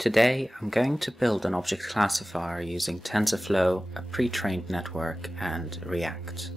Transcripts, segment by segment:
Today I'm going to build an object classifier using TensorFlow, a pre-trained network and React.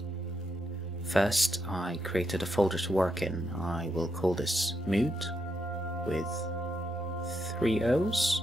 First I created a folder to work in. I will call this mood with three O's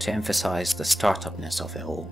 to emphasize the startupness of it all.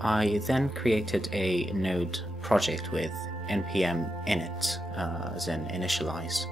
I then created a node project with npm init uh, as in initialize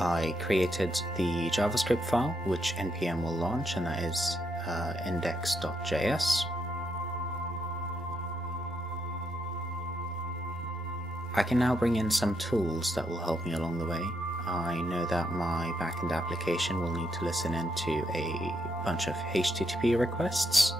I created the JavaScript file which npm will launch and that is uh, index.js. I can now bring in some tools that will help me along the way. I know that my backend application will need to listen into a bunch of HTTP requests,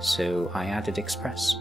so I added Express.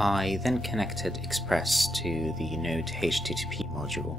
I then connected Express to the Node HTTP module.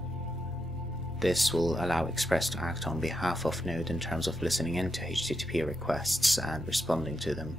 This will allow Express to act on behalf of Node in terms of listening in to HTTP requests and responding to them.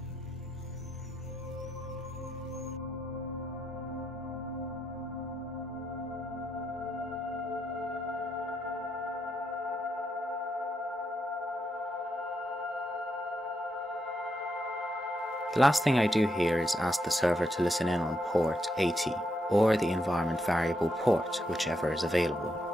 The last thing I do here is ask the server to listen in on port 80, or the environment variable port, whichever is available.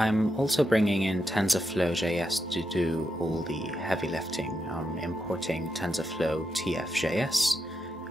I'm also bringing in TensorFlow.js to do all the heavy lifting. I'm importing TensorFlow TF.js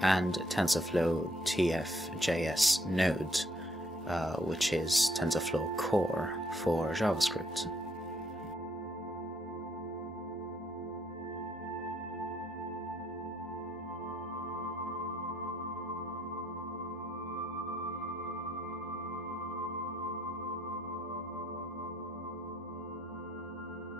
and TensorFlow TF.js node, uh, which is TensorFlow core for JavaScript.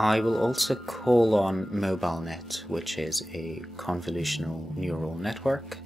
I will also call on MobileNet, which is a convolutional neural network.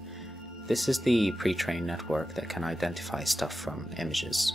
This is the pre-trained network that can identify stuff from images.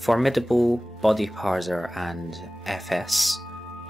Formidable, Body Parser and FS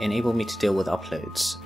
enable me to deal with uploads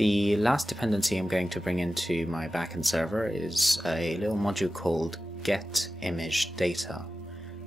The last dependency I'm going to bring into my backend server is a little module called getImageData,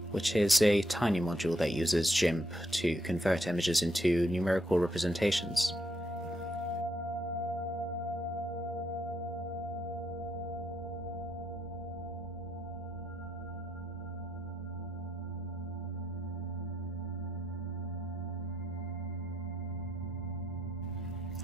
which is a tiny module that uses GIMP to convert images into numerical representations.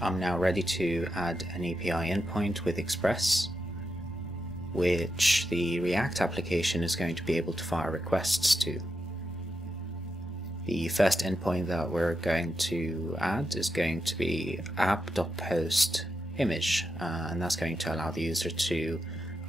I'm now ready to add an API endpoint with Express, which the React application is going to be able to fire requests to. The first endpoint that we're going to add is going to be app.post image, uh, and that's going to allow the user to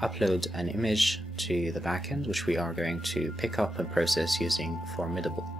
upload an image to the backend, which we are going to pick up and process using Formidable.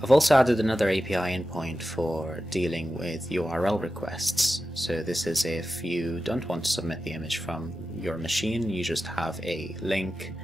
I've also added another API endpoint for dealing with URL requests. So this is if you don't want to submit the image from your machine, you just have a link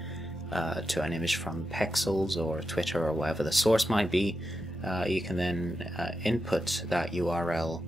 uh, to an image from Pexels or Twitter or whatever the source might be. Uh, you can then uh, input that URL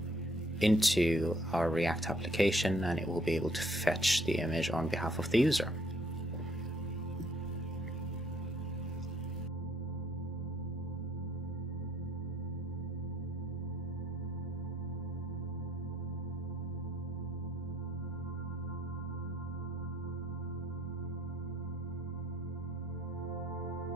into our React application and it will be able to fetch the image on behalf of the user.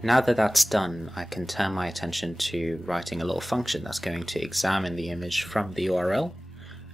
Now that that's done, I can turn my attention to writing a little function that's going to examine the image from the URL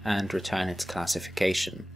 and return its classification.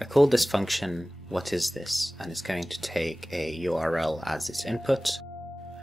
I call this function what is this and it's going to take a URL as its input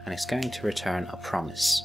and it's going to return a promise.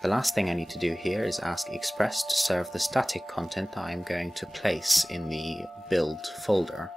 The last thing I need to do here is ask Express to serve the static content that I'm going to place in the build folder.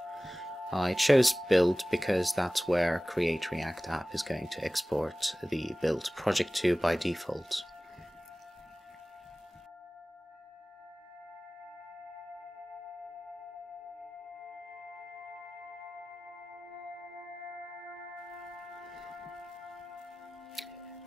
Uh, I chose build because that's where create react app is going to export the build project to by default.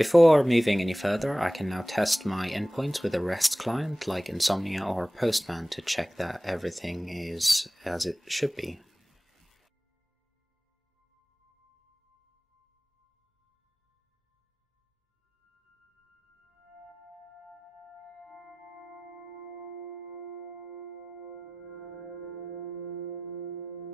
Before moving any further, I can now test my endpoints with a REST client like Insomnia or Postman to check that everything is as it should be.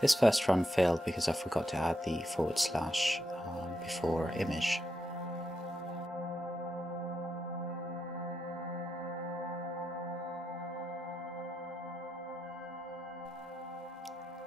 This first run failed because I forgot to add the forward slash um, before image.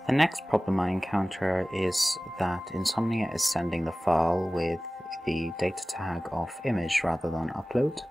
The next problem I encounter is that Insomnia is sending the file with the data tag of image rather than upload,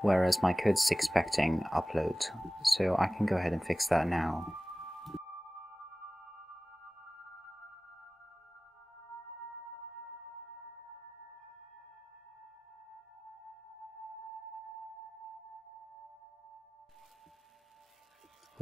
whereas my code is expecting upload, so I can go ahead and fix that now.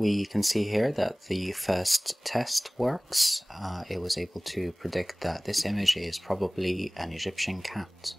We can see here that the first test works. Uh, it was able to predict that this image is probably an Egyptian cat.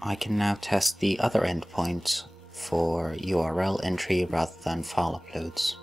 I can now test the other endpoint for URL entry rather than file uploads.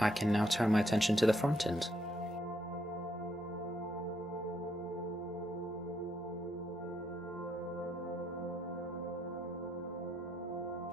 I can now turn my attention to the front end.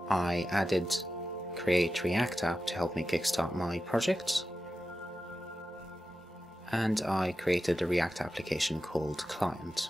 I added create React app to help me kickstart my project. And I created a React application called client.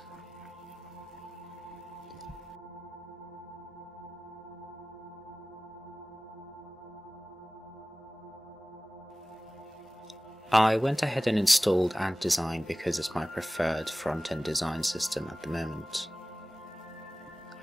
I went ahead and installed Ant Design because it's my preferred front-end design system at the moment.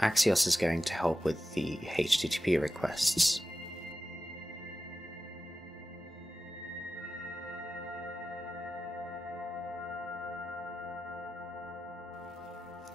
Axios is going to help with the HTTP requests.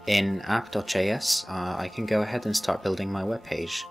In app.js, uh, I can go ahead and start building my web page.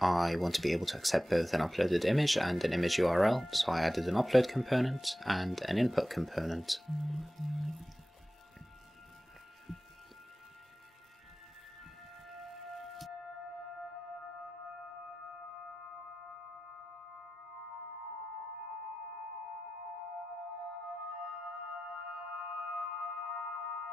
I want to be able to accept both an uploaded image and an image URL, so I added an upload component and an input component. Mm-hmm.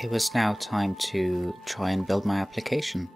It was now time to try and build my application.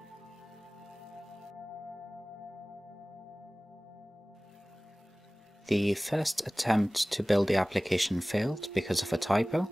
The first attempt to build the application failed because of a typo.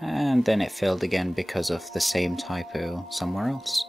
And then it failed again because of the same typo somewhere else.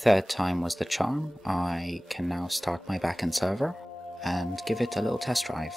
Third time was the charm. I can now start my backend server and give it a little test drive.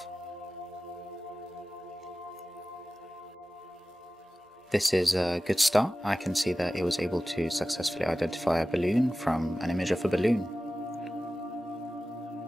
This is a good start. I can see that it was able to successfully identify a balloon from an image of a balloon.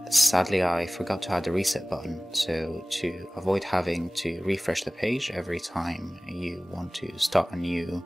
Sadly, I forgot to add the reset button, so to avoid having to refresh the page every time you want to start a new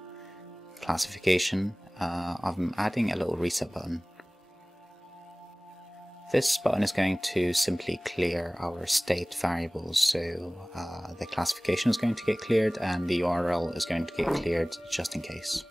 classification, uh, I'm adding a little reset button. This button is going to simply clear our state variables, so uh, the classification is going to get cleared and the URL is going to get cleared just in case.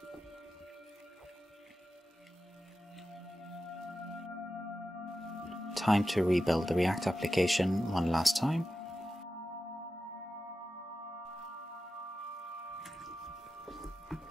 Time to rebuild the React application one last time.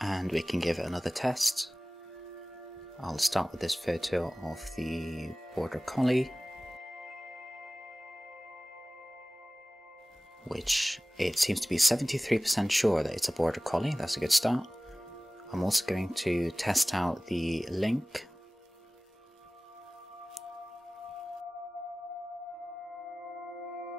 And we can give it another test. I'll start with this photo of the Border Collie. Which it seems to be 73% sure that it's a Border Collie, that's a good start. I'm also going to test out the link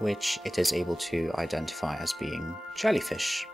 which it is able to identify as being jellyfish.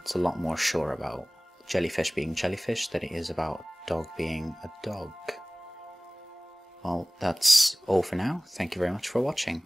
It's a lot more sure about jellyfish being jellyfish than it is about dog being a dog. Well, that's all for now. Thank you very much for watching.